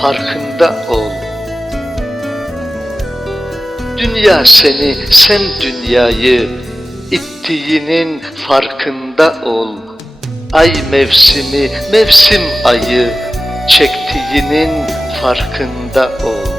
farkında ol. Dünya seni, sen dünyayı ittiğinin farkında ol. Ay mevsimi, mevsim ayı çektiğinin farkında ol.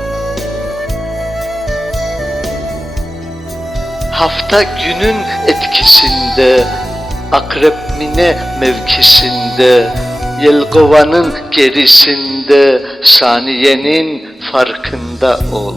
Hafta günün etkisinde, akrep mine mevkisinde, Yelkovanın gerisinde, saniyenin farkında ol.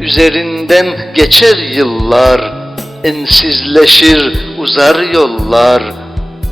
Üzerinden geçer yıllar, ensizleşir uzar yollar,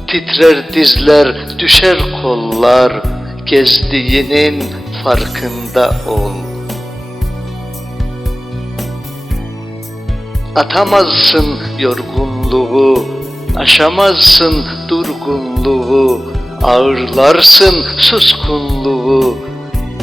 titrer dizler, düşer kollar, gezdiğinin farkında ol. Atamazsın yorgunluğu, aşamazsın durgunluğu, ağırlarsın suskunluğu,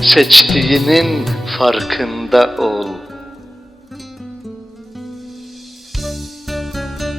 seçtiğinin farkında ol.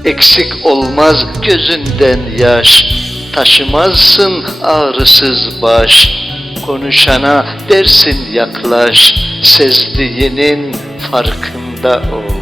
Eksik olmaz gözünden yaş, taşımazsın ağrısız baş, konuşana dersin yaklaş, sezdiğinin farkında ol.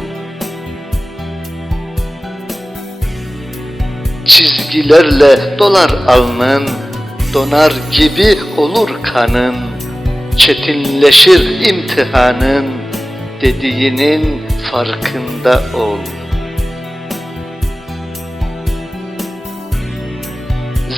Çizgilerle dolar alnın, donar gibi olur kanın, çetinleşir imtihanın, dediğinin farkında ol.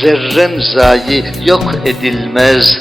Zerrem zayi yok edilmez,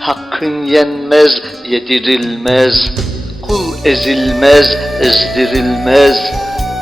hakkın yenmez, yedirilmez, kul ezilmez, ezdirilmez,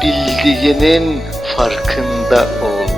bildiğinin farkında ol.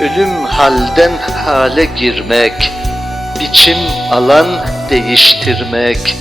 Ölüm halden hale girmek, biçim alan değiştirmek,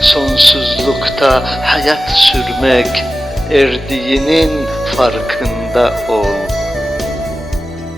sonsuzlukta hayat sürmek, erdiğinin farkında ol.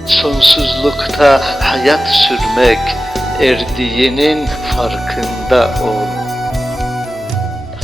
Sonsuzlukta hayat sürmek, erdiğinin farkında ol.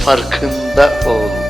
Farkında ol.